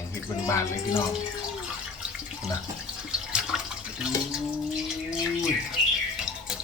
งเห็ดบานๆเลยพี่น้องนะอู้ย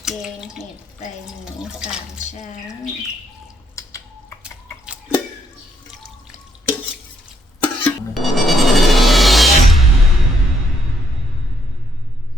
แกงเห็ดใส่หมูสามชั้น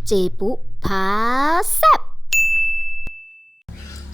เจปุพาแซบ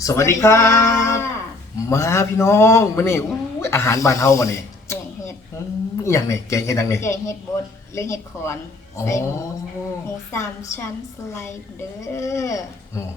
สวัสดีครับ มาพี่น้องมานี่อู้ยอาหารบ้านเฮาวันนี้แกงเห็ด อหย่างนี้แกงเห็ดดังนี้แกงเห็ดบดหรือเห็ดขอนอ๋อใส่หมูหมูสามชั้นสไลด์เด้ออืม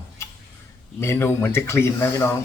เมนูเหมือนจะคลีนนะพี่น้อง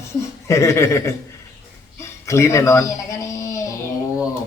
คลีนแน่นอน แล้วก็นี่โอ้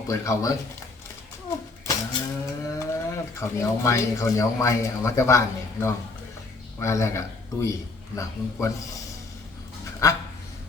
เปิดเขาเบิ้งอ่าข้าวเหนียวไหม้ข้าวเหนียวไหม้เอามาจากบ้านนี่พี่น้องว่าแล้วก็ตุ้ยนะคุณควรอะ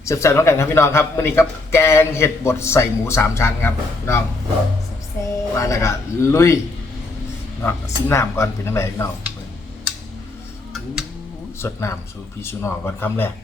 เสียบใส่น้องกันครับพี่น้องครับวันนี้ครับแกงเห็ดบดใส่หมูสามชั้นครับพี่น้องเซ่บ ว่าแล้วก็ลุยเนาะซิมน้ำก่อนเป็นยังไงพี่น้องเบิ่งอู้สดน้ำสู่พี่สู่น้องก่อนคำแรก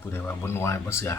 พูดได้ว่าบนนัวบนเสือ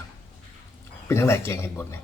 เป็นยังไงแกงเห็ดบดเนี่ย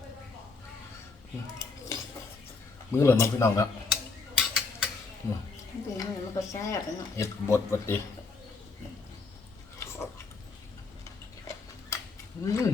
มือหล่นน้องพี่น้องแล้วเป็นหมูมันก็แซ่บเนาะ เห็ดบดบดดิ อืม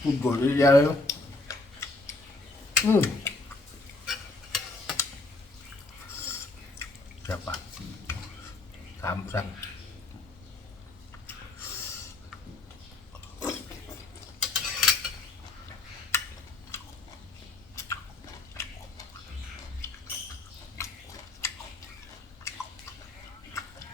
พูดบดเยอะเลยอื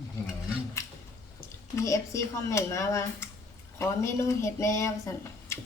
มแซ่บปะสามชั้นอืมมีเอฟซีคอมเมนต์มาว่า ขอเมนูเห็ดแนวสัน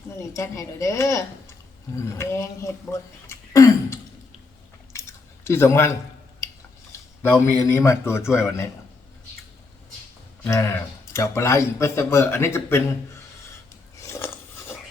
มันนี้จัดให้เด้อเด้ออืมแกงเห็ดบด ที่สำคัญเรามีอันนี้มาตัวช่วยวันนี้อ่าเจับปลาร้าอินเปสเบอร์ อันนี้จะเป็น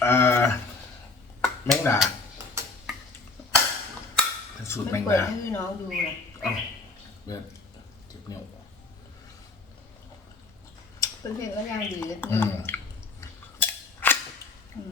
อ่าแมงดาเป็นสูตรมัแมนงเปิดดาให้น้องดูนะเอ้าเบิดเจ็บนิ้ว เพื่อนๆก็ยังดีเลยอืม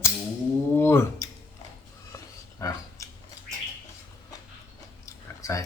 โอ้ยอะตักใส่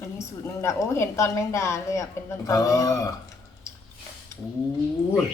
อันนี้สูตรแมงดาโอ้เห็นตอนแมงดาเลยอะเป็นตอนก็ๆเลยอะโอ้ย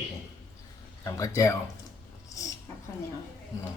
ทำกระแจวครับข้าวเหนียวอืม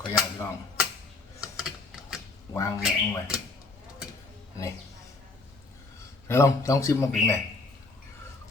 ขออย่างพี่น้อง วางแมงไว้นี่แล้วลองลองชิมมาเป็นไง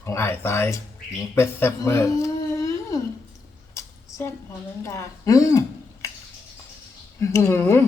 ของอ้ายทรายหญิงเป็ดแซ่บเบอร์อืมแซ่บหอมแมงดาอืมอื้อหือ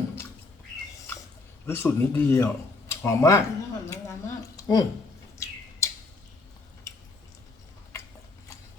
เฮ้ยสูตรนี้ดีอะหอมมากอืมหอมแมงดามาก อืม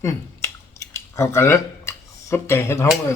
อืมเข้ากันเลยก็แกงเห็ดเท้าเลย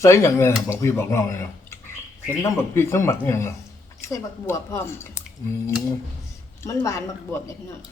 ใส่อย่างเงี้ยบอกพี่บอกน้องเลยนะเห็นน้ำบักพี่ทั้งหมักอย่างเนาะใส่บักบวบพร้อม อืมมันหวานบักบวบเลยพี่น้อง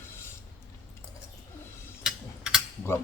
แบบ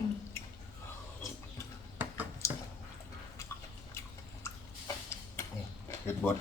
เห็ดบด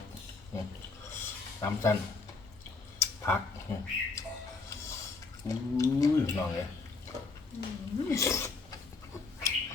อืมตามจันผักอืมอุ้ยน้องเลย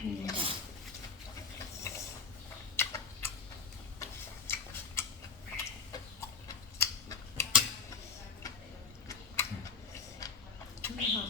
หอม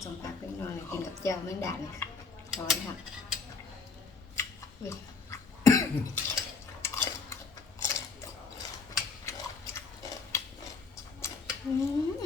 สมผักเป็นนอนเลยกินกับเจียวแมงดาเนี่ยร้อนค่ะอุ้ยอืม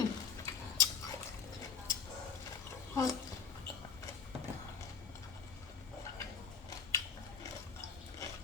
หอม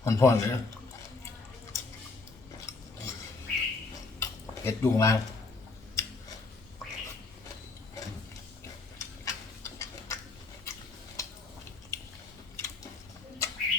พ่อนพอนเลยนะเห็ดยุงลาง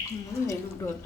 อืมในลูกโดด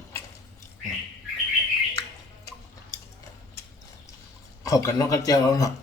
ขอบกันนอกกระเจียวแล้วเนาะ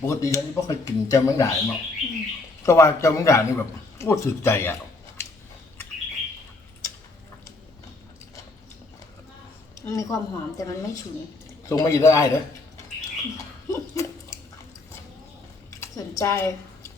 ปกติแล้วนี่พ่เคยกินเจ้าแมงดาเนาะแต่ว่าเจ้าแมงดานี่แบบโคตรสึกใจอะมันมีความหอมแต่มันไม่ฉุนทรงไม่กินได้เด้อสนใจ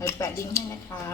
เราแปะดิ้งก์ให้นะคะ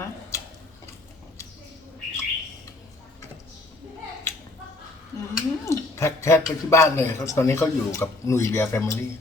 อืมแท็กแท็กไปที่บ้านเลยเขาตอนนี้เขาอยู่กับหนุ่ยเบียร์แฟมิลี่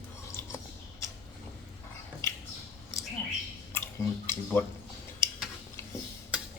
อืมอีกบท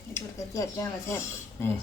นี่ตัวกระเจี๊ยบเจ้ากระแทบอืม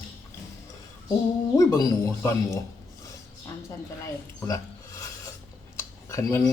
โอ้ยเบิ่งหมูตอนหมูสามชั้นจะไรพุ่นนะขันมัน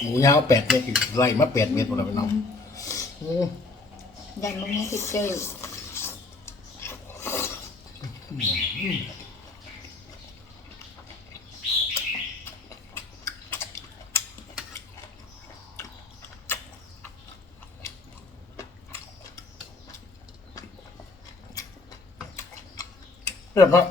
หมูยาวแปดเมตรอีกไล่มาแปดเมตรพุ่นละพี่น้องอืม ยันมุกนี้คือเจอ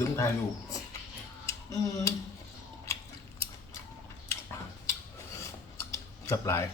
เรียบร้อยจำมึงด่างดึงไทยลูกอืมจับหลาย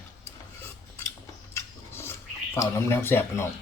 เฝ้าน้ำแนวแสบไปหน่อย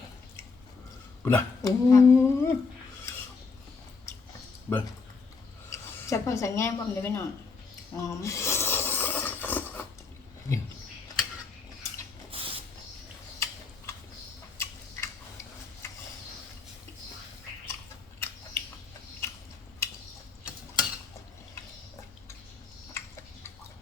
ปุ่นนะเบิ้งจะเพิ่มสังแง่ความเดี๋ยวไปหน่อยหอม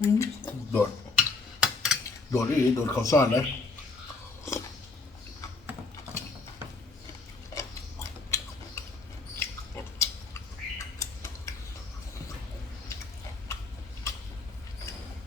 โดด โดดอีโดดเขาซ่อนเลย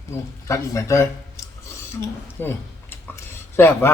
อืมตักอีกไหมเจ้ยอืมแซ่บปะ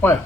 โอ้ย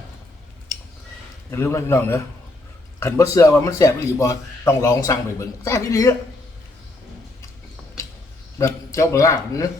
อย่าลืมนะพี่น้องเด้อขันบ่เสือว่ามันแซ่บอีหลีบอต้องลองสั่งไปเบิ่งแซ่บอีหลีอะ แบบเจ้าบลาบนี่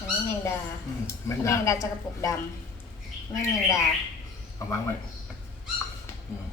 อันนี้แมงดาอืมแมงแมดางดาจะกระปุกดำไม่แมงดาเอาวางไว้อืม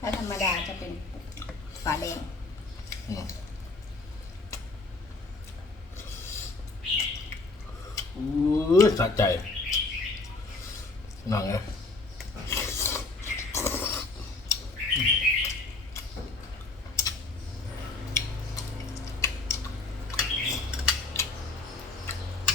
ถ้าธรรมดาจะเป็นฝาแดงอู้ยสะใจหนังไง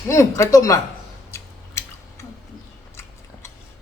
อืมไข่ต้มน่ะ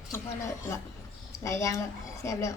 เฉพาะเลยละหลายอย่างแล้วแซ่บแล้ว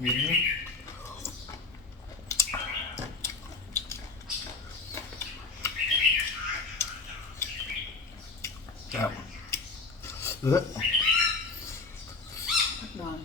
อืมครับเออ ผักดอง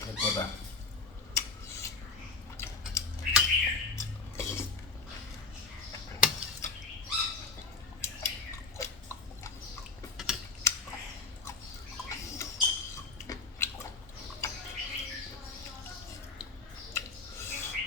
ไข่ต้มอะ เอออืมอืม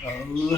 วันนี้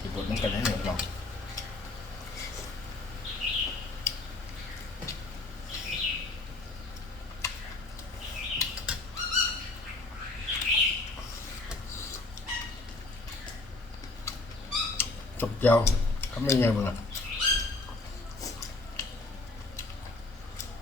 ติดบทมันกันให้หมดหรอก จบเจ้าทำยังไงมึงอะ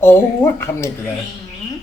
โอ้คำนี้เป็นไงอืม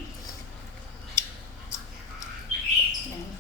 อย่างนี้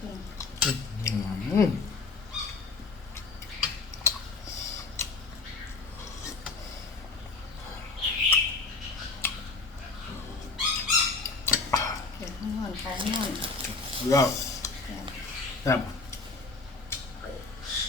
คืออืมของน่นก็ครับ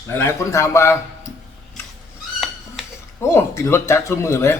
หลาย ๆ คนถามว่า โอ้กินรสจัดสุมือเลย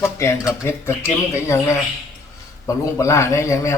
ว่าแกงกับเผ็ดกับเค็มกับอหย่างแน่ปลาลุงปลาล่าเนี่ยอหย่างแน่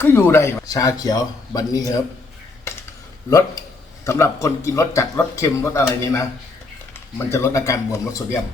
ก็อยู่ได้ชาเขียวบันนี้ครับรสสำหรับคนกินรสจัดรสเค็มรสอะไรนี่นะ มันจะลดอาการบวมลดโซเดียม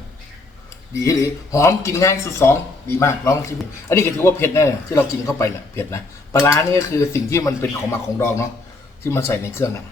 ดีหรือหอมกินง่ายสุดสองดีมากลองชิมอันนี้ก็ถือว่าเผ็ดแน่เนี่ยที่เรากินเข้าไปเนี่ยเผ็ดนะปลาร้านี่ก็คือสิ่งที่มันเป็นของหมักของดองเนาะที่มันใส่ในเครื่องนะ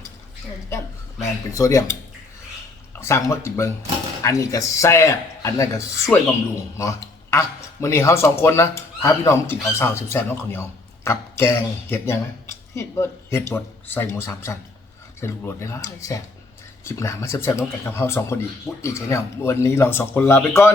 ส่วนกับแมนเป็นโซเดียม สั่งมากินเบิงอันนี้ก็แซ่บอันนั้นก็ช่วยบำรุงเนาะอะมื่อนี้เขาสองคนนะพาพี่น้องมากินข้าวเช้าแซ่บๆเนาะข้าวเหนียวกับแกงเห็ดยังนะเห็ดบดเห็ดบดใส่หมูสามชั้นใส่ลูกโดดได้ละแซ่บคลิปหนามาแซ่บๆน้องกันกับเราสองคนอีกพูดอีกใช่ไหมวันนี้เราสองคนลาไปก่อน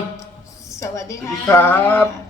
สวัสดีสวัสดีครัค่ะบ